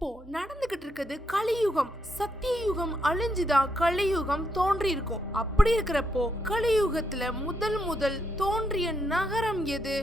இப்போ நடந்துகிட்டு இருக்குது கலியுகம். சத்தியயுகம் அழிஞ்சுதான் கலியுகம் தோன்றி இருக்கும் அப்படி இருக்கிறப்போ கலியுகத்துல முதல் முதல் தோன்றிய நகரம் எது?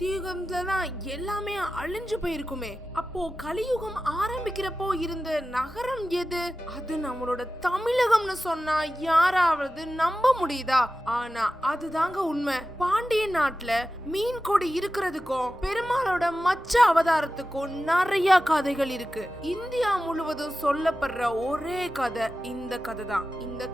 சத்தியுகத்துல தான் எல்லாமே அழிஞ்சு போயிருக்குமே. அப்போ கலியுகம் ஆரம்பிக்கிறப்போ இருந்த நகரம் எது? அது நம்மளோட தமிழகம்னு சொன்னா யாராவது நம்ப முடியுதா? ஆனா அதுதாங்க உண்மை. பாண்டிய நாட்டுல மீன் கொடி இருக்கிறதுக்கும் பெருமாளோட மச்ச அவதாரத்துக்கும் நிறைய கதைகள் இருக்கு. இந்தியா முழுவதும் சொல்லப்படுற ஒரே கதை இந்த கதை தான் இந்த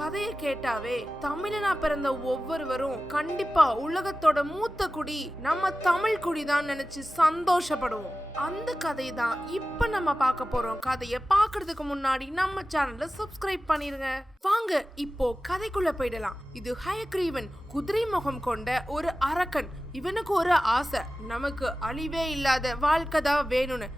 கதையை கேட்டாவே தமிழனா பிறந்த ஒவ்வொருவரும் கண்டிப்பா உலகத்தோட மூத்த குடி நம்ம தமிழ் குடி தான் நினைச்சு சந்தோஷப்படுவோம். அந்த கதை தான் இப்ப நம்ம பார்க்க போறோம். கதையை பார்க்கறதுக்கு முன்னாடி நம்ம சேனல்ல சப்ஸ்கிரைப் பண்ணிருங்க. வாங்க இப்போ கதைக்குள்ள போயிடலாம். இது ஹயக்ரீவன் குதிரை முகம் கொண்ட ஒரு அரக்கன். இவனுக்கு ஒரு ஆசை. நமக்கு அழிவே இல்லாத வாழ்க்கை தான் வேணும்னு.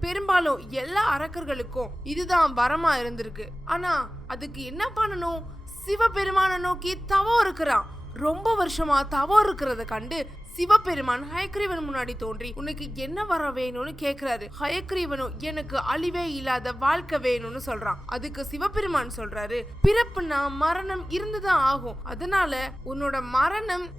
பெரும்பாலும் எல்லா அரக்கர்களுக்கும் இதுதான் வரமா இருந்திருக்கு. ஆனா அதுக்கு என்ன பண்ணணும்? சிவபெருமானை நோக்கி தவம் இருக்கிறான். ரொம்ப வருஷமா தவம் இருக்கிறத கண்டு சிவபெருமான் ஹயக்ரீவன் முன்னாடி தோன்றி உனக்கு என்ன வர வேணும்னு கேக்குறாரு. ஹயக்ரீவனும் எனக்கு அழிவே இல்லாத வாழ்க்கை வேணும்னு சொல்றான். அதுக்கு சிவபெருமான் சொல்றாரு பிறப்புனா மரணம் இருந்துதான் ஆகும். அதனால உன்னோட மரணம்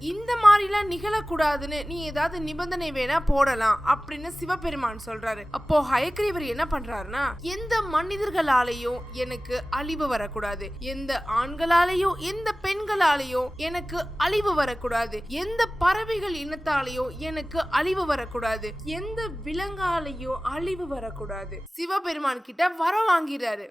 இந்த மாதிரிலாம் நிகழக்கூடாதுன்னு நீ ஏதாவது நிபந்தனை வேணா போடலாம் அப்படின்னு சிவபெருமான் சொல்றாரு. அப்போ ஹயக்ரீவர் என்ன பண்றாருன்னா எந்த மனிதர்களாலையும் எனக்கு அழிவு வரக்கூடாது. எந்த ஆண்களாலேயும் எந்த பெண்களாலேயும் எனக்கு அழிவு வரக்கூடாது. எந்த பறவைகள் இனத்தாலேயோ எனக்கு அழிவு வரக்கூடாது. எந்த விலங்காலையும் அழிவு வரக்கூடாது. சிவபெருமான் கிட்ட வர வாங்கிறாரு.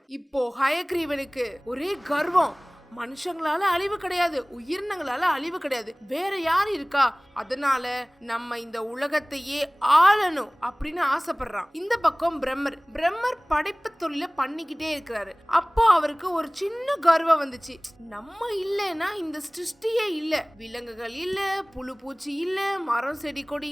இப்போ ஹயக்ரீவனுக்கு ஒரே கர்வம். மனுஷங்களால அழிவு கிடையாது உயிரினங்களால அழிவு கிடையாது. வேற யார் இருக்கா? அதனால நம்ம இந்த உலகத்தையே ஆளணும் அப்படின்னு ஆசைப்படுறான். இந்த பக்கம் பிரம்மர். பிரம்மர் படைப்பு தொழில பண்ணிக்கிட்டே இருக்கிறாரு. அப்போ அவருக்கு ஒரு சின்ன கர்வம் வந்துச்சு. நம்ம இல்லைன்னா இந்த சிருஷ்டியே இல்ல. விலங்குகள் இல்ல புழு பூச்சி இல்ல மரம் செடி கொடி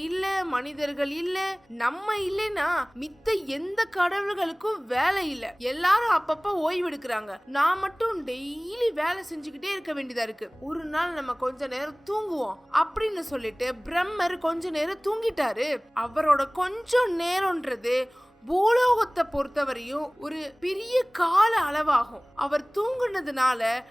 இல்ல மனிதர்கள் இல்ல. நம்ம இல்லைன்னா மித்த எந்த கடவுள்களுக்கும் வேலை இல்ல. எல்லாரும் அப்பப்ப ஓய்வு எடுக்கிறாங்க நான் மட்டும் டெய்லி வேலை வேலை செஞ்சுக்கிட்டே இருக்க வேண்டியதா இருக்கு. ஒரு நாள் நம்ம கொஞ்ச நேரம் தூங்குவோம் அப்படின்னு சொல்லிட்டு பிரம்மர் கொஞ்ச நேரம் தூங்கிட்டாரு. அவரோட கொஞ்சம் நேரம்ன்றது பூலோகத்தை பொறுத்தவரையும் ஒரு பெரிய கால அளவாகும். அவர் தூங்குனதுனால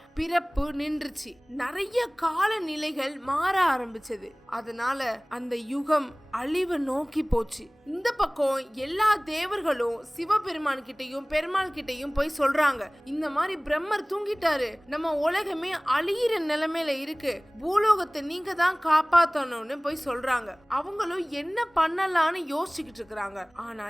பிறப்பு நின்றுச்சு. நிறைய காலநிலைகள் மாற ஆரம்பிச்சது. அதனால அந்த யுகம் அழிவு நோக்கி போச்சு. இந்த பக்கம் எல்லா தேவர்களும் சிவபெருமான் கிட்டையும் பெருமாள் கிட்டையும் போய் சொல்றாங்க. இந்த மாதிரி பிரம்மர் தூங்கிட்டாரு. நம்ம உலகமே அழியிற நிலைமையில இருக்கு. பூலோகத்தை நீங்க தான் காப்பாத்தணும்னு போய் சொல்றாங்க. அவங்களும் என்ன பண்ணலாம்னு யோசிச்சுக்கிட்டு இருக்கிறாங்க. ஆனா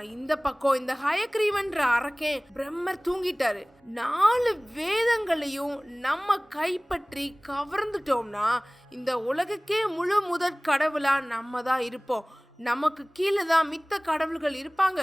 இந்த பக்கம் இந்த ஹயக்ரீவன்ற அரக்கன் பிரம்மர் தூங்கிட்டாரு. நாலு வேதங்களையும் நம்ம கைப்பற்றி கவர்ந்துட்டோம்னா இந்த உலகுக்கே முழு முதற் கடவுளா நம்ம தான் இருப்போம். நமக்கு கீழே தான் மித்த கடவுள்கள் இருப்பாங்க.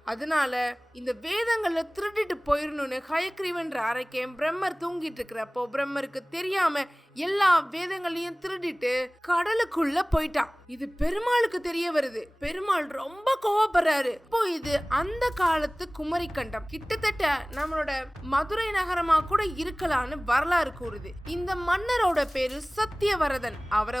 அதனால இந்த வேதங்களை திருடிட்டு போயிடணும்னு ஹயக்ரீவன்ற அரைக்கேன் பிரம்மர் தூங்கிட்டு இருக்கிறப்போ பிரம்மருக்கு தெரியாமல் எல்லா வேதங்களையும் திருடிட்டு கடலுக்குள்ள போயிட்டான். இது பெருமாளுக்கு தெரிய வருது. பெருமாள் ரொம்ப கோவப்படுறாரு. இப்போ இது அந்த காலத்து குமரிக்கண்டம். கிட்டத்தட்ட நம்மளோட மதுரை நகரமா கூட இருக்கலாம்னு வரலாறு கூறுது. இந்த மன்னரோட பேரு சத்தியவரதன் அவரை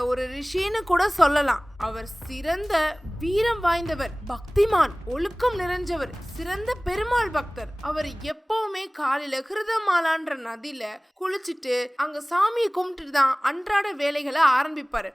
ஒரு ரிஷின்னு கூட சொல்லலாம். அவர் சிறந்த வீரம் வாய்ந்தவர் பக்திமான் ஒழுக்கம் நிறைஞ்சவர் சிறந்த பெருமாள் பக்தர். அவர் எப்பவுமே காலையில ஹிருதமாலான்ற நதியில குளிச்சுட்டு அங்க சாமியை கும்பிட்டு தான் அன்றாட வேலைகளை ஆரம்பிப்பாரு.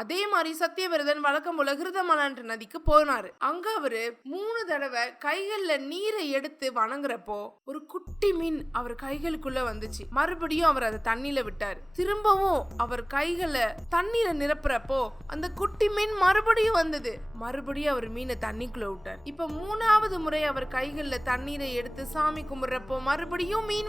அதே மாதிரி சத்தியவிரதன் வழக்கம் போல கிருதமலான்ற நதிக்கு போனாரு. அங்க அவரு மூணு தடவை கைகள்ல நீரை எடுத்து வணங்குறப்போ ஒரு குட்டி மீன் அவர் கைகளுக்குள்ள வந்துச்சு. மறுபடியும் அவர் அதை தண்ணியில விட்டாரு. திரும்பவும் அவர் கைகளை தண்ணீரை நிரப்புறப்போ அந்த குட்டி மீன் மறுபடியும் வந்தது. மறுபடியும் அவர் மீனை தண்ணிக்குள்ள விட்டார். இப்ப மூணாவது முறை அவர் கைகள்ல தண்ணீரை எடுத்து சாமி கும்பிடுறப்போ மறுபடியும் மீன்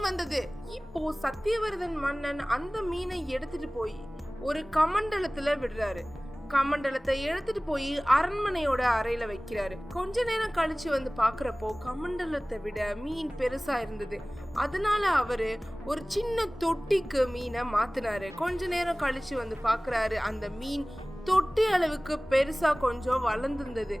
வந்தது. இப்போ சத்தியவிரதன் மன்னன் அந்த மீனை எடுத்துட்டு போய் ஒரு கமண்டலத்துல விடுறாரு. கமண்டலத்தை எடுத்துட்டு போய் அரண்மனையோட அறையில வைக்கிறாரு. கொஞ்ச நேரம் கழிச்சு வந்து பாக்குறப்போ கமண்டலத்தை விட மீன் பெருசா இருந்தது. அதனால அவரு ஒரு சின்ன தொட்டிக்கு மீனை மாத்தினாரு. கொஞ்ச நேரம் கழிச்சு வந்து பாக்குறாரு அந்த மீன் தொட்டி அளவுக்கு பெருசா கொஞ்சம் வளர்ந்துருந்தது.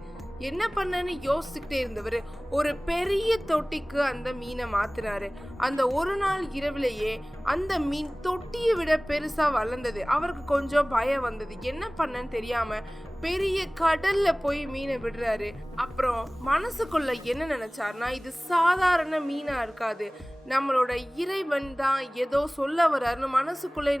என்ன பண்ணன்னு யோசிச்சுக்கிட்டே இருந்தவர். ஒரு பெரிய தொட்டிக்கு அந்த மீனை மாத்தினாரு. அந்த ஒரு நாள் இரவிலேயே அந்த மீன் தொட்டியை விட பெருசா வளர்ந்தது. அவருக்கு கொஞ்சம் பயம் வந்தது. என்ன பண்ணன்னு தெரியாம பெரிய கடல்ல போய் மீனை விடுறாரு. அப்புறம் மனசுக்குள்ள என்ன நினைச்சார்னா இது சாதாரண மீனா இருக்காது. நம்மளோட இறைவன் தான் ஏதோ சொல்ல வர்றாருன்னு மனசுக்குள்ளே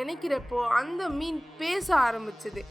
நினைக்கிறப்போ அந்த மீன் பேச ஆரம்பிச்சது.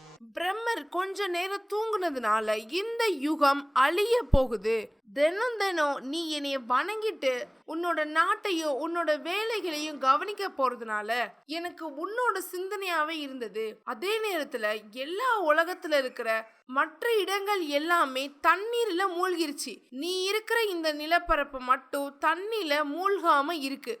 பிரம்மர் கொஞ்ச நேரம் தூங்குனதுனால இந்த யுகம் அழிய போகுது. தினம் தினம் நீ என்னைய வணங்கிட்டு உன்னோட நாட்டையும் உன்னோட வேலைகளையும் கவனிக்க போறதுனால எனக்கு உன்னோட சிந்தனையாவே இருந்தது. அதே நேரத்துல எல்லா உலகத்துல இருக்கிற மற்ற இடங்கள் எல்லாமே தண்ணீர்ல மூழ்கிருச்சு. நீ இருக்கிற இந்த நிலப்பரப்பு மட்டும் தண்ணில மூழ்காம இருக்கு.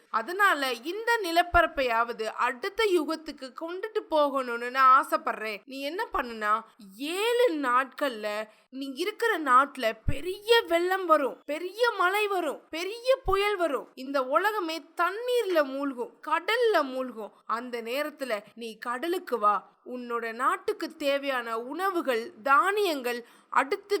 அதனால இந்த நிலப்பரப்பையாவது அடுத்த யுகத்துக்கு கொண்டுட்டு போகணும்னு நான் ஆசைப்படுறேன். நீ என்ன பண்ணுனா ஏழு நாட்கள்ல நீ இருக்கிற நாட்டுல பெரிய வெள்ளம் வரும் பெரிய மழை வரும் பெரிய புயல் வரும். இந்த உலகமே தண்ணீர்ல மூழ்கும் கடல்ல மூழ்கும். அந்த நேரத்துல நீ கடலுக்கு வா. உன்னோட நாட்டுக்கு தேவையான உணவுகள் தானியங்கள் அடுத்து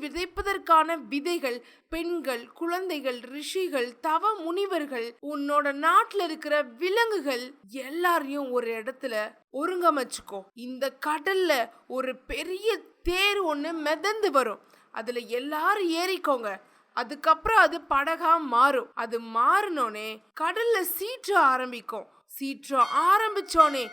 விதைப்பதற்கான விதைகள் பெண்கள் குழந்தைகள் ரிஷிகள் தவ முனிவர்கள் உன்னோட நாட்டில் இருக்கிற விலங்குகள் எல்லாரையும் ஒரு இடத்துல ஒருங்கமைச்சுக்கோ. இந்த கடல்ல ஒரு பெரிய தேர் ஒன்று மிதந்து வரும். அதில் எல்லாரும் ஏறிக்கோங்க. அதுக்கப்புறம் அது படகா மாறும். அது மாறினோனே கடல்ல சீற்ற ஆரம்பிக்கும். சீற்றம் ஆரம்பிச்சோனே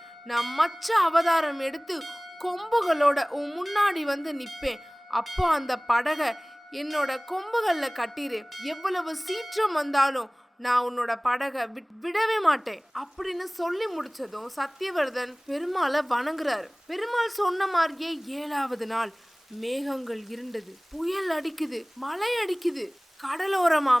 நான் மச்ச அவதாரம் எடுத்து கொம்புகளோட உன் முன்னாடி வந்து நிப்பேன். அப்போ அந்த படகை என்னோட கொம்புகள்ல கட்டிரு. எவ்வளவு சீற்றம் வந்தாலும் நான் உன்னோட படகை விட்- விடவே மாட்டேன். அப்படின்னு சொல்லி முடிச்சதும் சத்தியவர்தன் பெருமாளை வணங்குறாரு. பெருமாள் சொன்ன மாதிரியே ஏழாவது நாள் மேகங்கள் இருண்டது. புயல் அடிக்குது மழை அடிக்குது. கடலோரமா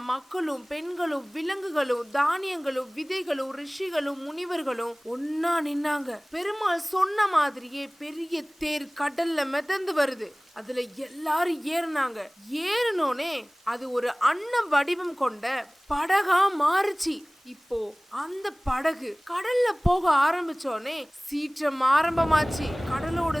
மக்களும் பெண்களும் விலங்குகளும் தானியங்களும் விதைகளும் ரிஷிகளும் முனிவர்களும் ஒன்னா நின்னாங்க. பெருமாள் சொன்ன மாதிரியே பெரிய தேர் கடல்ல மிதந்து வருது. அதுல எல்லாரும் ஏறினாங்க. ஏறினோனே அது ஒரு அன்ன வடிவம் கொண்ட படகா மாறுச்சு. இப்போ அந்த படகு கடல்ல போக ஆரம்பிச்சோனே சீற்றம் ஆரம்பமாச்சு. கடலோட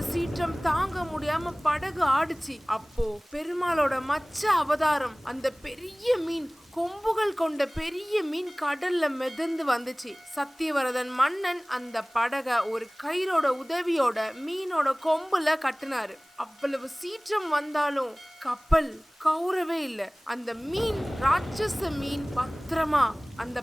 சீற்றம் தாங்க முடியாம படகு ஆடுச்சு. அப்போ பெருமாளோட மச்ச அவதாரம் அந்த பெரிய மீன் கொம்புகள் கொண்ட பெரிய மீன் கடல்ல மிதந்து வந்துச்சு. சத்தியவரதன் மன்னன் அந்த படகை ஒரு கயிறோட உதவியோட மீனோட கொம்புல கட்டினாரு. அவ்வளவு சீற்றம் வந்தாலும் கப்பல் கௌரவே இல்ல. அந்த மீன் ராட்சச மீன் பத்திரமா அந்த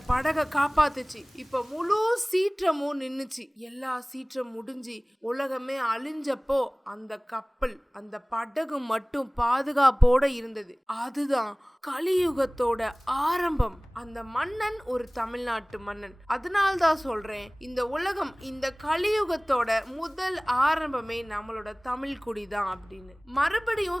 படகை காப்பாத்துச்சு. இப்ப முழு சீற்றமும் நின்னுச்சு. எல்லா சீற்றம் முடிஞ்சு உலகமே அழிஞ்சப்போ அந்த கப்பல் அந்த படகு மட்டும் பாதுகாப்போட இருந்தது. அதுதான் கலியுகத்தோட ஆரம்பம். அந்த மன்னன் ஒரு தமிழ்நாட்டு மன்னன். அதனால்தான் சொல்றேன் இந்த உலகம் இந்த கலியுகத்தோட முதல் ஆரம்பமே நம்மளோட தமிழ் குடிதான் அப்படின்னு. மறுபடியும்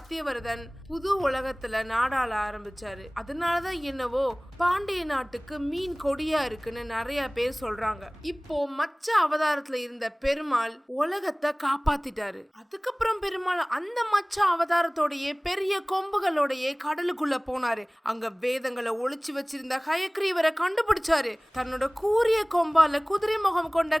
மகன் புது உலகத்துல நாடாள ஆரம்பிச்சாரு. அதனாலதான் என்னவோ பாண்டிய நாட்டுக்கு மீன் கொடியா இருக்குன்னு நிறைய பேர் சொல்றாங்க. இப்போ மச்ச அவதாரத்துல இருந்த பெருமாள் உலகத்தை காப்பாத்திட்டாரு. அதுக்கப்புறம் பெருமாள் அந்த மச்ச அவதாரத்தோடைய பெரிய கொம்புகளோடைய கடலுக்குள்ள போனாரு. அங்க வேதங்களை ஒளிச்சு வச்சிருந்த ஹயக்ரீவரை கண்டுபிடிச்சாரு. தன்னோட கூரிய கொம்பால குதிரை முகம் கொண்ட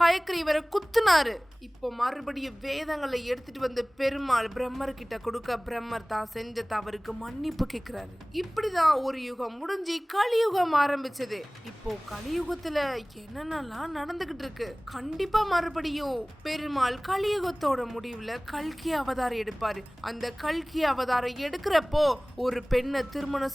ஹயக்ரீவரை குத்துனாரு. இப்போ மறுபடியும் வேதங்களை எடுத்துட்டு வந்து பெருமாள் பிரம்மர் கிட்ட கொடுக்க பிரம்மர் தான் செஞ்ச தவறுக்கு மன்னிப்பு கேக்குறாரு இப்படிதான் ஒரு யுகம் முடிஞ்சு கலியுகம் ஆரம்பிச்சது. இப்போ கலியுகத்துல என்னென்னலாம் நடந்துகிட்டு இருக்கு? கண்டிப்பா மறுபடியும் பெருமாள் கலியுகத்தோட முடிவுல கல்கி அவதாரம் எடுப்பாரு. அந்த கல்கி அவதாரம் எடுக்கிறப்போ ஒரு பெண்ணை திருமணம்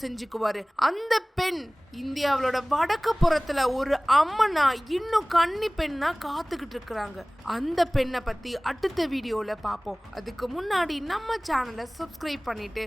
செஞ்சுக்குவாரு. அந்த பெண் இந்தியாவோட வடக்கு புறத்துல ஒரு அம்மனா இன்னும் கன்னி பெண்ணா காத்துக்கிட்டு இருக்கிறாங்க. அந்த பெண்ணை பத்தி அடுத்த வீடியோல பார்ப்போம் அதுக்கு முன்னாடி நம்ம சேனலை சப்ஸ்கிரைப் பண்ணிட்டு